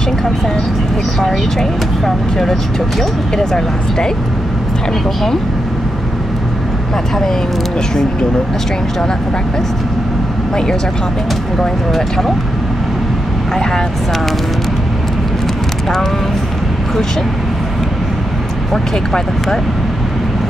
Shinkansen Hikari train from Kyoto to Tokyo. It is our last day. It's time to go home. Matt's having A strange donut. a strange donut for breakfast. My ears are popping. I'm going through a tunnel. I have some Baumkuchen or cake by the foot.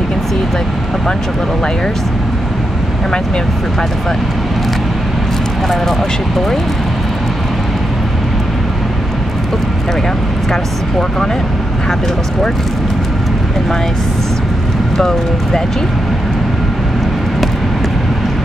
You can see like a bunch of little layers. It reminds me of fruit by the foot. I have my little oshibori. Oh, there we go. It's got a spork on it. A happy little spork. And my spo veggie.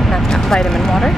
And I've got vitamin water.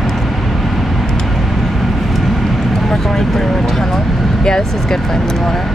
And we're going through a tunnel. Yeah, this is good vitamin water.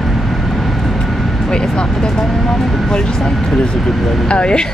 Wait, it's not the good vitamin water? What did you say? It is a good one. Oh, yeah.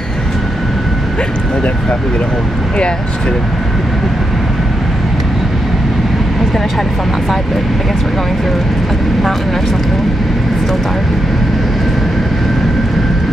That crap we get at home. yeah. Just kidding. I was gonna try to film outside, but I guess we're going through a mountain or something. It's still dark.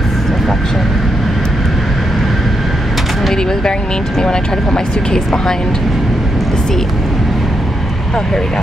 It's reflection. The he was very mean to me when I tried to put my suitcase behind the seat. Oh, here we go.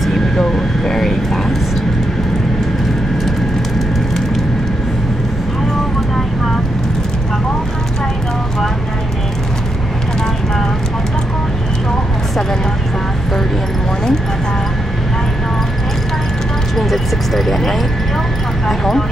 See we go very fast. Seven thirty in the morning, which means it's six thirty at night at home.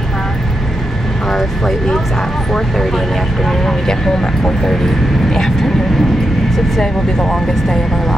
Our flight leaves at 4.30 in the afternoon and we get home at 4.30 in the afternoon. So today will be the longest day of our lives.